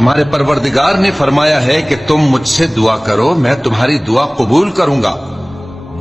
تمہارے پروردگار نے فرمایا ہے کہ تم مجھ سے دعا کرو، میں تمہاری دعا قبول کروں گا۔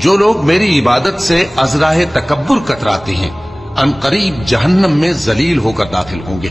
جو لوگ میری عبادت سے ازراہ تکبر کتراتے ہیں، ان قریب جہنم میں ذلیل ہو کر داخل ہوں گے۔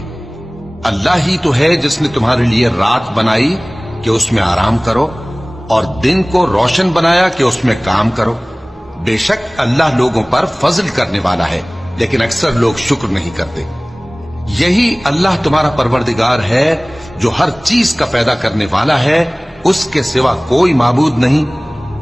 اللہ ہی تو ہے جس نے تمہارے لیے رات بنائی کہ اس میں آرام کرو، اور دن کو روشن بنایا کہ اس میں کام کرو۔ بے شک اللہ لوگوں پر فضل کرنے والا ہے، لیکن اکثر لوگ شکر نہیں کرتے۔ یہی اللہ تمہارا پروردگار ہے جو ہر چیز کا پیدا کرنے والا ہے، اس کے سوا کوئی معبود نہیں۔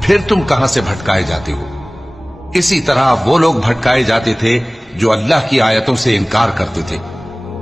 پھر تم کہاں سے بھٹکائے جاتے ہو؟ اسی طرح وہ لوگ بھٹکائے جاتے تھے جو اللہ کی آیتوں سے انکار کرتے تھے۔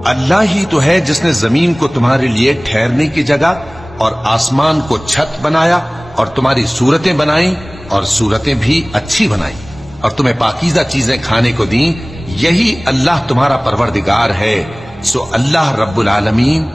اللہ ہی تو ہے جس نے زمین کو تمہارے لیے ٹھہرنے کی جگہ اور آسمان کو چھت بنایا اور تمہاری صورتیں بنائیں اور صورتیں بھی اچھی بنائیں اور تمہیں پاکیزہ چیزیں کھانے کو دیں یہی اللہ تمہارا پروردگار ہے سو اللہ رب العالمین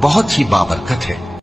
بہت ہی بابرکت ہے۔